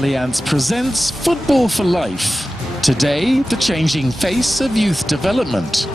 Allianz presents Football for Life. Today, the changing face of youth development.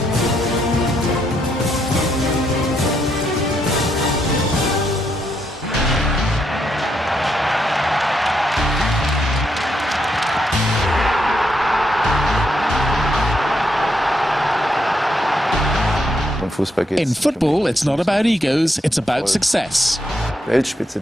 In football, it's not about egos, it's about success.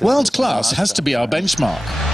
World class has to be our benchmark.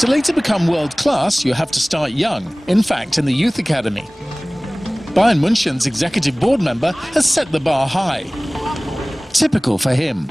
To later become world class, you have to start young, in fact, in the youth academy. Bayern München's executive board member has set the bar high. Typical for him.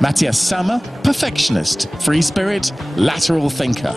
Matthias Sammer, perfectionist, free spirit, lateral thinker.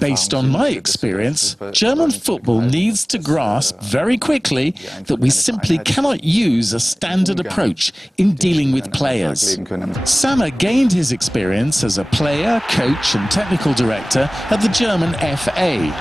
Based on my experience, German football needs to grasp very quickly that we simply cannot use a standard approach in dealing with players. Sammer gained his experience as a player, coach and technical director at the German FA.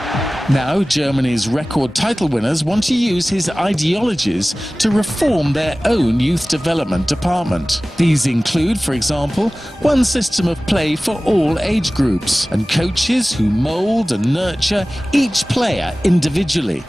Now Germany's record title winners want to use his ideologies to reform their own youth development department. These include, for example, one system of play for all age groups and coaches who mould and nurture each player individually.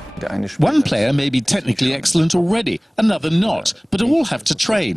One player may be technically excellent already, another not, but all have to train.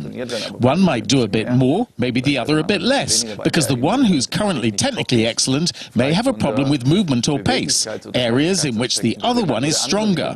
One might do a bit more, maybe the other a bit less, because the one who's currently technically excellent may have a problem with movement or pace, areas in which the other one is stronger.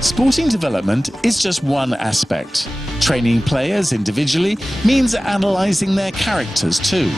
Sporting development is just one aspect. Training players individually means analysing their characters too.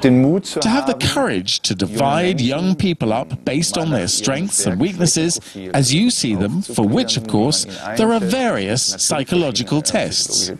To have the courage to divide young people up based on their strengths and weaknesses as you see them, for which, of course, there are various psychological tests.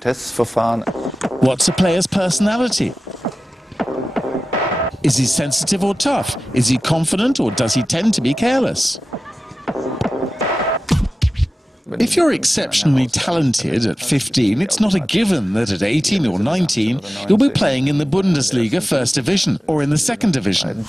What's a player's personality? Is he sensitive or tough? Is he confident or does he tend to be careless? If you're exceptionally talented at 15, it's not a given that at 18 or 19 you'll be playing in the Bundesliga First Division or in the Second Division.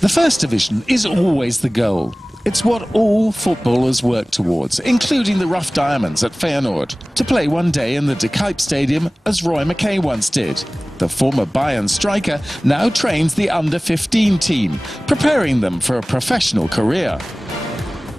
The First Division is always the goal. It's what all footballers work towards, including the Rough Diamonds at Feyenoord, to play one day in the De Kuip Stadium as Roy Makaay once did. The former Bayern striker now trains the under-15 team, preparing them for a professional career.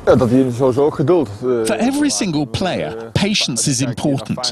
Eh, For every single player, patience is important.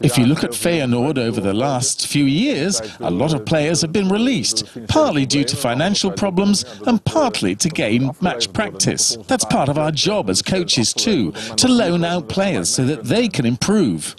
If you look at Feyenoord over the last few years, a lot of players have been released, partly due to financial problems and partly to gain match practice. That's part of our job as coaches too, to loan out players so that they can improve.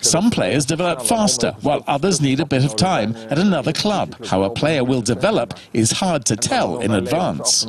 Some players develop faster, while others need a bit of time at another club. How a player will develop is hard to tell in advance.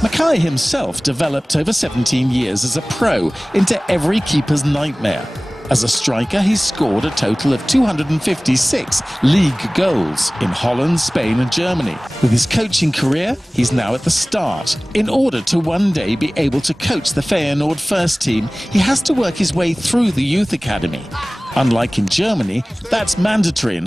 Makaay himself developed over 17 years as a pro into every keeper's nightmare. As a striker, he scored a total of 256 league goals in Holland, Spain and Germany. With his coaching career, he's now at the start. In order to one day be able to coach the Feyenoord first team, he has to work his way through the youth academy. Unlike in Germany, that's mandatory in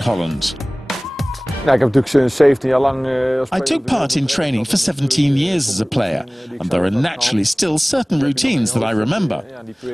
Holland. I took part in training for 17 years as a player, and there are naturally still certain routines that I remember.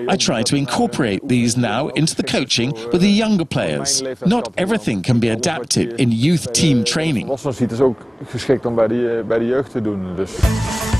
I try to incorporate these now into the coaching with the younger players. Not everything can be adapted in youth team training.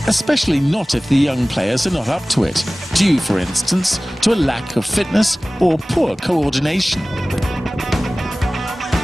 Especially not if the young players are not up to it, due, for instance, to a lack of fitness or poor coordination.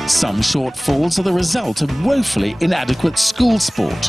Some shortfalls are the result of woefully inadequate school sport.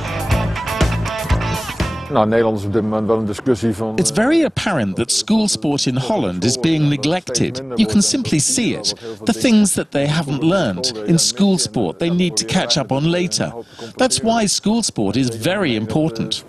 It's very apparent that school sport in Holland is being neglected. You can simply see it. The things that they haven't learned in school sport they need to catch up on later. That's why school sport is very important.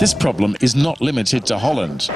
This problem is not limited to Holland.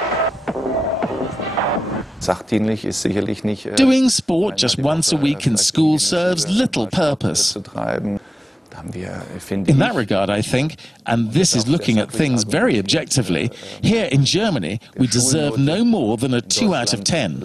Äh, Doing sport just once a week in school serves little purpose. In that regard, I think, and this is looking at things very objectively, here in Germany, we deserve no more than a 2 out of 10.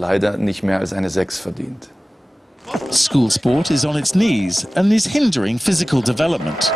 School sport is on its knees and is hindering physical development.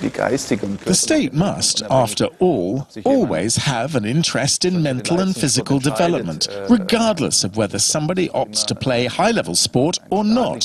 The state must, after all, always have an interest in mental and physical development, regardless of whether somebody opts to play high-level sport or not.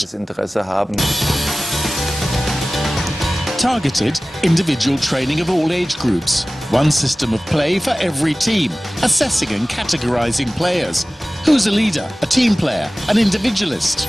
Targeted individual training of all age groups. One system of play for every team, assessing and categorizing players. Who's a leader, a team player, an individualist?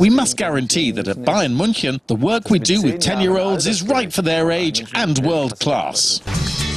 We must guarantee that at Bayern München, the work we do with 10-year-olds is right for their age and world-class.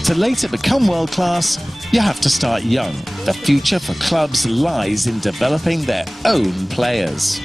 To later become world-class, you have to start young. The future for clubs lies in developing their own players.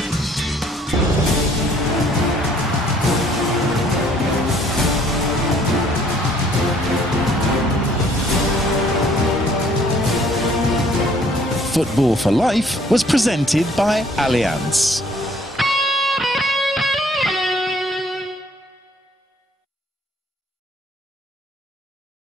Football for Life was presented by Allianz.